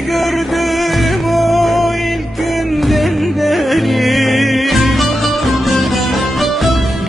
Seni gördüm o ilk günden beri.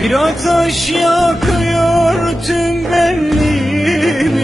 Bir ateş yakıyor tüm benliğimi.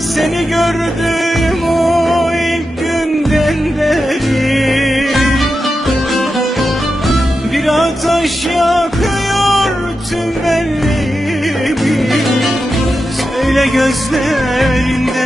Seni gördüm o ilk günden beri. Bir ateş yakıyor tüm benliğimi. Söyle gözlerinden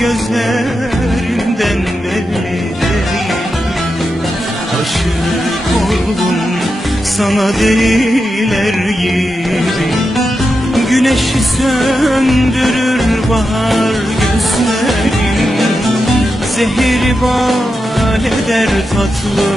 gözlerinden belli değil? Aşık oldum sana deliler gibi. Güneşi söndürür bahar gözlerin Zehri bal eder tatlı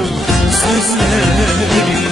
sözlerin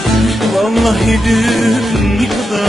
Vallahi dünyada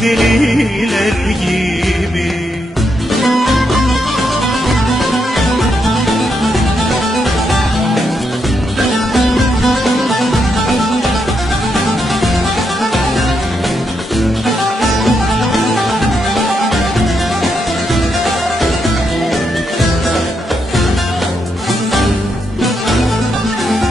deliler gibi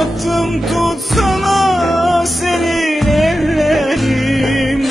Uzattım tut sana senin ellerin.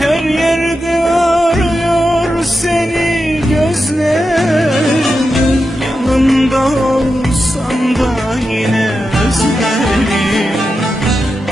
Her yerde arıyor seni gözlerin Yanımda olsan da yine özlerim.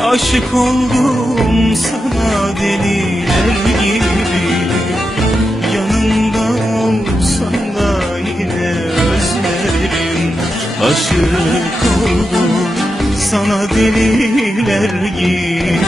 Aşık oldum sana deliler deliler gibi.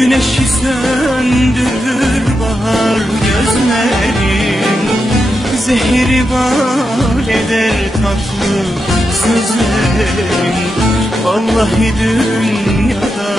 Güneşi söndürür bahar gözlerim Zehri bal eder tatlı sözlerim Vallahi dünyada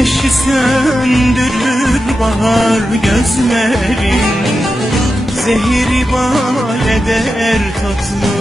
ateşi söndürür bahar gözlerin Zehir ibal eder tatlı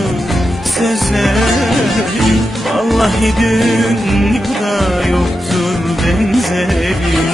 sözlerin Vallahi dünyada yoktur benzerin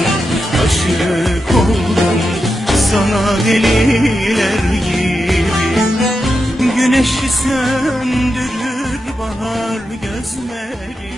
Aşık oldum sana deliler gibi. Güneşi söndürür bahar gözlerin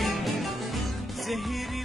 Zehir